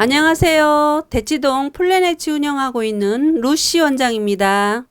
안녕하세요. 대치동 플래넷츠 운영하고 있는 루시 원장입니다.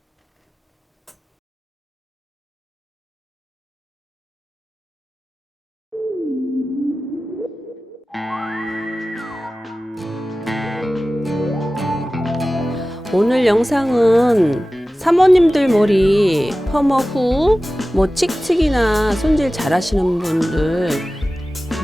오늘 영상은 사모님들 머리 펌어 후뭐 칙칙이나 손질 잘하시는 분들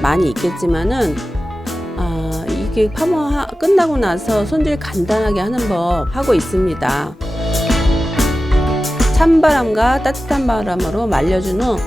많이 있겠지만은 아, 이게 파머 하- 끝나고 나서 손질 간단하게 하는 법 하고 있습니다. 찬바람과 따뜻한 바람으로 말려준 후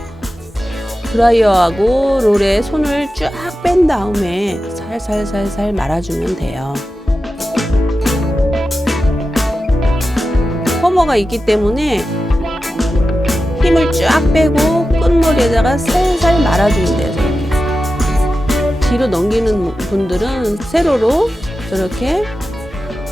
드라이어하고 롤에 손을 쫙 뺀 다음에 살살살살 말아주면 돼요. 퍼머가 있기 때문에 힘을 쫙 빼고 끝머리에다가 살살 말아주면 돼요. 뒤로 넘기는 분들은 세로로 저렇게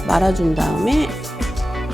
말아준 다음에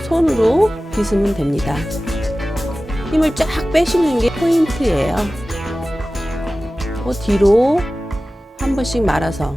손으로 빗으면 됩니다. 힘을 쫙 빼시는 게 포인트예요. 그 뒤로 한 번씩 말아서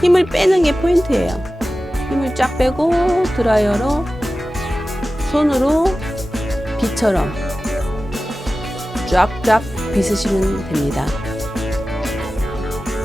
힘을 빼는 게 포인트예요. 힘을 쫙 빼고 드라이어로 손으로 비처럼 쫙쫙 빗으시면 됩니다.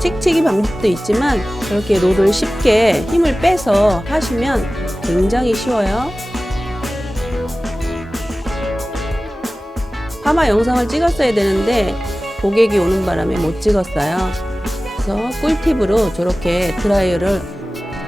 칙칙이 방법도 있지만 저렇게 롤을 쉽게 힘을 빼서 하시면 굉장히 쉬워요. 파마 영상을 찍었어야 되는데 고객이 오는 바람에 못 찍었어요. 그래서 꿀팁으로 저렇게 드라이어를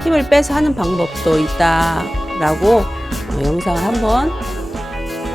힘을 빼서 하는 방법도 있다라고 어, 영상을 한번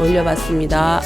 올려봤습니다.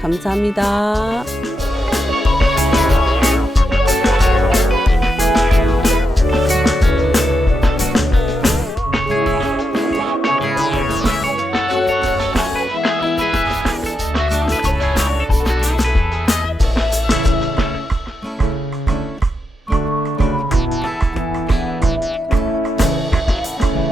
감사합니다.